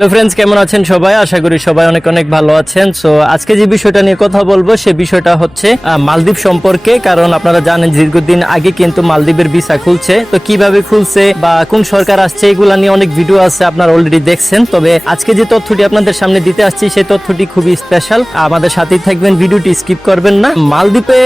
তো ফ্রেন্ডস কেমন আছেন সবাই? আশা করি সবাই অনেক অনেক ভালো আছেন। সো আজকে যে বিষয়টা নিয়ে কথা বলব, সে বিষয়টা হচ্ছে মালদ্বীপ সম্পর্কে। কারণ আপনারা জানেন, দীর্ঘদিন আগে কিন্তু মালদ্বীপের ভিসা খুলছে। তো কীভাবে খুলছে বা কোন সরকার আসছে, এগুলা নিয়ে অনেক ভিডিও আছে, আপনারা অলরেডি দেখছেন। তবে আজকে যে তথ্যটি আপনাদের সামনে দিতে আসছি, সেই তথ্যটি খুবই স্পেশাল আমাদের সাথেই থাকবেন, ভিডিওটি স্কিপ করবেন না। মালদ্বীপে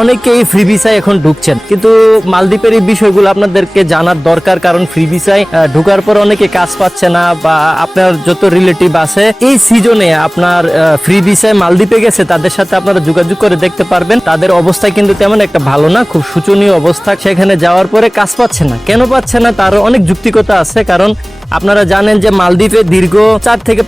অনেকেই ফ্রি ভিসায় এখন ঢুকছেন। কিন্তু মালদ্বীপের এই বিষয়গুলো আপনাদেরকে জানার দরকার, কারণ ফ্রি ভিসায় ঢোকার পর অনেকে কাজ পাচ্ছে না বা আপনার যত রিলেটিভ আছে, এই সিজনে আপনার ফ্রি ভিসায় মালদ্বীপে গেছে, তাদের সাথে আপনারা যোগাযোগ করে দেখতে পারবেন। তাদের অবস্থা কিন্তু তেমন একটা ভালো না, খুব শোচনীয় অবস্থা। সেখানে যাওয়ার পরে কাজ পাচ্ছে না। কেন পাচ্ছে না? তার অনেক যুক্তিকতা আছে, কারণ আপনারা জানেন যে মালদ্বীপে দীর্ঘ চার থেকে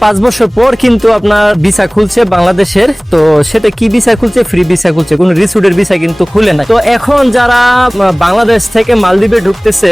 পাঁচ বছর পর কিন্তু আপনার ভিসা খুলছে বাংলাদেশের। তো সেটা কি ভিসা খুলছে? ফ্রি ভিসা খুলছে। কোনো রিসুডের ভিসা কিন্তু খুলে না তো এখন যারা বাংলাদেশ থেকে মালদ্বীপে ঢুকতেছে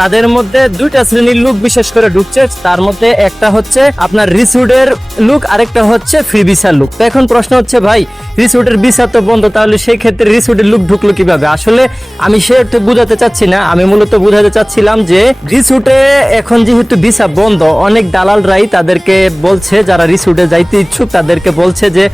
তাদের মধ্যে দুইটা শ্রেণির লুক বিশেষ করে ঢুকছে। তার মধ্যে একটা হচ্ছে আপনার রিসুডের লুক আরেকটা হচ্ছে ফ্রি ভিসার লুক তো এখন প্রশ্ন হচ্ছে, ভাই রিসুডের ভিসা তো বন্ধ, তাহলে সেই ক্ষেত্রে রিসুডের লুক ঢুকলো কীভাবে? আসলে আমি সে তো বুঝাতে চাচ্ছি না, আমি মূলত বুঝাতে চাচ্ছিলাম যে রিসুটে এখন যেহেতু ভিসা বন্ধ, অনেক দালালরাই তাদেরকে বলছে, যারা রিসুটে যাইতে ইচ্ছুক, তাদেরকে বলছে যে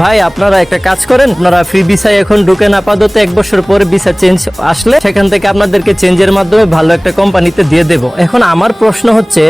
ভাই আপনারা একটা কাজ করেন, আপনারা ফ্রি ভিসায় এখন ঢুকেন আপাতত, এক বছর পরে ভিসা চেঞ্জ আসলে সেখান থেকে আপনাদেরকে চেঞ্জের মাধ্যমে ভালো একটা কোম্পানিতে দিয়ে দেব। এখন আমার প্রশ্ন হচ্ছে,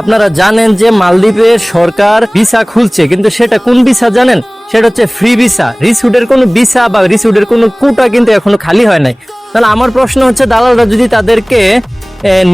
আপনারা জানেন যে মালদ্বীপের সরকার ভিসা খুলছে, কিন্তু সেটা কোন ভিসা জানেন? সেটা হচ্ছে ফ্রি ভিসা রিসুডের কোনো ভিসা বা রিসুডের কোনো কোটা কিন্তু এখনও খালি হয় নাই। তাহলে আমার প্রশ্ন হচ্ছে, দালালরা যদি তাদেরকে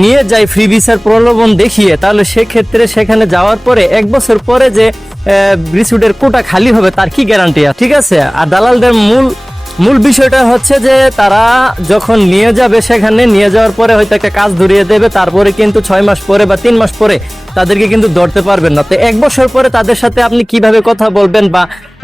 নিয়ে যায় ফ্রি ভিসার প্রলোভন দেখিয়ে, তাহলে সেক্ষেত্রে সেখানে যাওয়ার পরে, এক বছর পরে যে রিসুডের কোটা খালি হবে, তার কি গ্যারান্টি ঠিক আছে? আর দালালদের মূল মূল বিষয়টা হচ্ছে যে তারা যখন নিয়ে যাবে সেখানে, নিয়ে যাওয়ার পরে হয়তো একটা কাজ ধরিয়ে দেবে, তারপরে কিন্তু ছয় মাস পরে বা তিন মাস পরে তাদেরকে কিন্তু ধরতে পারবেন না। তো এক বছর পরে তাদের সাথে আপনি কীভাবে কথা বলবেন বা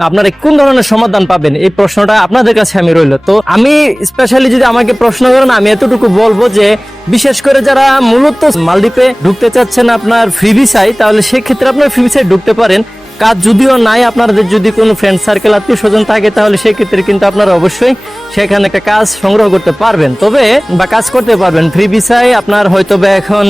আপনারা কোন ধরনের সমাধান পাবেন, এই প্রশ্নটা আপনাদের কাছে আমি রইল। তো আমি স্পেশালি যদি আমাকে প্রশ্ন করেন, আমি এতটুকু বলব যে বিশেষ করে যারা মূলত মালদ্বীপে ঢুকতে চাচ্ছেন আপনার ফ্রি ভিসায় তাহলে সেক্ষেত্রে আপনার ফ্রি ভিসায় ঢুকতে পারেন। কাজ যদিও নাই, আপনাদের যদি কোনো ফ্রেন্ড সার্কেল আত্মীয় স্বজন থাকে, তাহলে সেক্ষেত্রে কিন্তু আপনারা অবশ্যই সেখানে একটা কাজ সংগ্রহ করতে পারবেন। তবে, বা কাজ করতে পারবেন। ফ্রি ভিসায় আপনার হয়তো বা এখন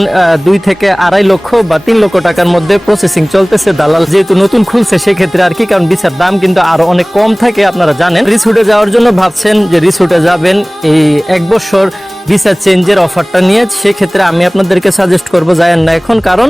দুই থেকে আড়াই লক্ষ বা তিন লক্ষ টাকার মধ্যে প্রসেসিং চলতেছে। দালাল যেহেতু নতুন খুলছে, সেক্ষেত্রে আর কি? কারণ ভিসার দাম কিন্তু আরও অনেক কম থাকে, আপনারা জানেন। রিসুটে যাওয়ার জন্য ভাবছেন যে রিসুটে যাবেন এই এক বছর। ভিসা চেঞ্জের অফারটা নিয়ে, সেক্ষেত্রে আমি আপনাদেরকে সাজেস্ট করব যায়েন না এখন, কারণ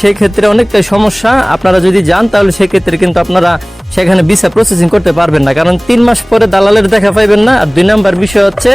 সেক্ষেত্রে অনেকটাই সমস্যা। আপনারা যদি যান, তাহলে সেক্ষেত্রে কিন্তু আপনারা সেখানে ভিসা প্রসেসিং করতে পারবেন না। কারণ তিন মাস পরে দালালের দেখা পাইবেন না। আর দুই নাম্বার বিষয় হচ্ছে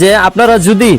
যে, আপনারা যদি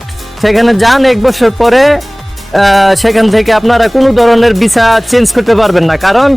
সেখানে যান এক বছর পরে সেখান থেকে আপনারা কোনো ধরনের ভিসা চেঞ্জ করতে পারবেন না। কারণ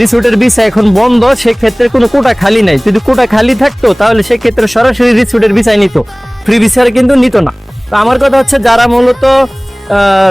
রিসোর্টের ভিসা এখন বন্ধ, সেক্ষেত্রে কোনো কোটা খালি নাই। যদি কোটা খালি থাকতো, তাহলে সেক্ষেত্রে সরাসরি রিসোর্টের ভিসাই নিত। ফ্রি ভিসার কিন্তু নিত না। তো আমার কথা হচ্ছে যারা মূলত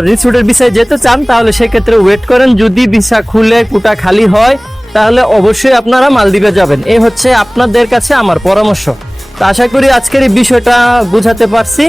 রিসোর্টের ভিসায় যেতে চান, তাহলে সেক্ষেত্রে ওয়েট করেন। যদি ভিসা খুলে কোটা খালি হয়, তাহলে অবশ্যই আপনারা মালদ্বীপে যাবেন। এই হচ্ছে আপনাদের কাছে আমার পরামর্শ। তো আশা করি আজকের এই বিষয়টা বুঝাতে পারছি।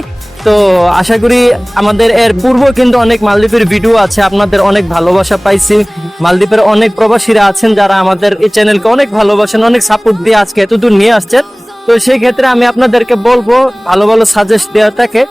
তো আশা করি আমাদের এর পূর্ব কিন্তু অনেক মালদ্বীপের ভিডিও আছে। আপনাদের অনেক ভালোবাসা পাইছি। মালদ্বীপের অনেক প্রবাসীরা আছেন যারা আমাদের এই চ্যানেলকে অনেক ভালোবাসেন, অনেক সাপোর্ট দিয়ে আজকে এতদূর নিয়ে আসছেন। তো সেই ক্ষেত্রে আমি আপনাদেরকে বলব, ভালো ভালো সাজেস্ট দেওয়া থাকে।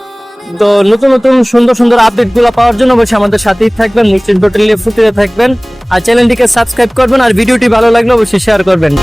তো নতুন নতুন সুন্দর সুন্দর আপডেটগুলো পাওয়ার জন্য অবশ্যই আমাদের সাথেই থাকবেন, নিশ্চিত নিয়ে ফুটিয়ে থাকবেন। আর চ্যানেলটিকে সাবস্ক্রাইব করবেন, আর ভিডিওটি ভালো লাগলে অবশ্যই শেয়ার করবেন।